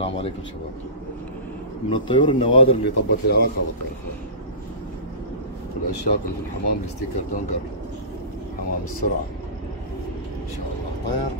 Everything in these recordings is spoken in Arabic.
السلام عليكم شباب. من الطيور النوادر اللي طبت العراق هذا الطير والعشاق الحمام الستيكر دونجر. حمام السرعة. ما شاء الله. طير.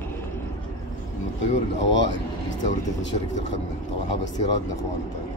من الطيور الأوائل اللي استوردتها شركة الخمة طبعا هذا استيرادنا أخوان الطير.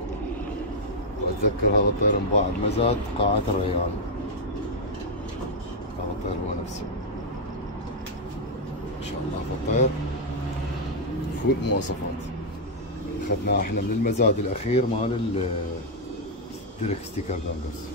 وأتذكر هذا الطير انباع بمزاد قاعة الريان. هذا الطير هو نفسه. ما شاء الله هذا الطير فوق المواصفات أخذناه إحنا من المزاد الأخير مال الديرك ستيكر دانجرز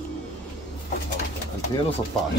2016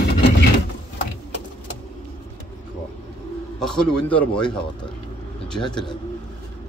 أخو الويندر بوي هذا الطير. من جهة الأب.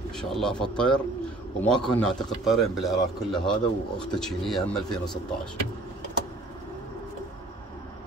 ما شاء الله فالطير وماكو هنا اعتقد طيرين بالعراق كله هذا واخته تشينيه هم 2016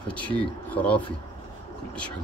فشي خرافي. كلش حلو.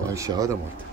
وهاي الشهادة مالته.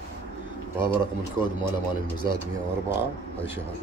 وهذا رقم الكود ماله مال المزاد 104 هاي شهادة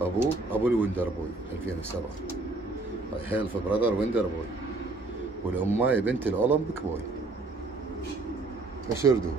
ابوه أبو الويندر بوي 2007 هاي half brother ويندر بوي. والام ماي بنت الأولمبيك بوي. فشردو